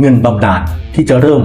เงินบำนาญที่จะเริ่ม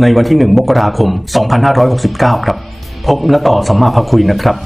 ในวันที่ 1 มกราคม 2569 ครับ พบและต่อสัมมาพาคุยนะครับ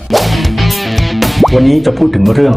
วันนี้จะพูดถึงเรื่อง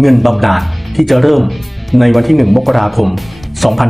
เงินบำนาญที่จะเริ่มในวันที่ 1 มกราคม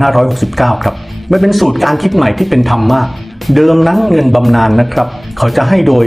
2569 ครับมันเป็นสูตรการคิดใหม่ที่เป็นธรรมมาก เดิมนั้นเงินบำนาญนะครับ เขาจะให้โดย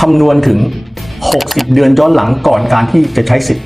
คำนวณถึง 60 เดือนย้อนหลังก่อนการที่จะใช้สิทธิ์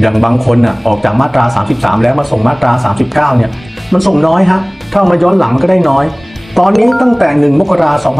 อย่างบางคนน่ะออกจากมาตรา 33 แล้วมาส่งมาตรา 39 เนี่ย มันส่งน้อยฮะถ้ามาย้อนหลังก็ได้น้อย ตอนนี้ตั้งแต่ 1 มกราคม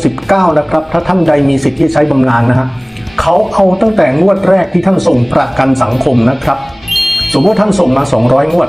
2569 นะครับ ถ้าท่านใดมีสิทธิ์ที่ใช้บำนาญนะฮะเขาเอาตั้งแต่งวดแรกที่ท่านส่งประกันสังคมนะครับ สมมติท่านส่งมา 200 งวด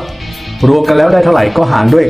รวมกันแล้วได้เท่าไหร่ก็หารด้วย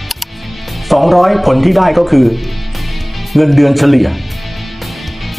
200 200 ผลที่ได้ก็คือ เงินเดือนเฉลี่ย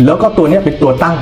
แล้วก็ตัวเนี้ยเป็นตัวตั้ง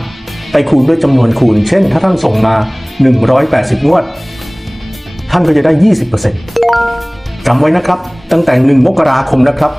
ไปคูณด้วยจำนวนคูณ เช่น ถ้าท่านส่งมา 180 งวด ท่านก็จะได้ 20%จำไว้นะครับ ตั้งแต่ 1 มกราคมนะครับ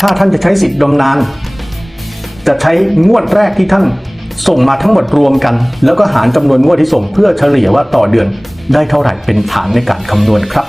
ถ้าท่านจะใช้สิทธิ์บำนาญจะใช้งวดแรกที่ท่านส่งมาทั้งหมดรวมกัน แล้วก็หารจำนวนงวดที่ส่งเพื่อเฉลี่ยว่าต่อเดือนได้เท่าไหร่เป็นฐานในการคำนวณครับ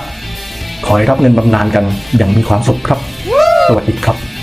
ขอให้รับเงินบำนาญกันอย่างมีความสุขครับ สวัสดีครับ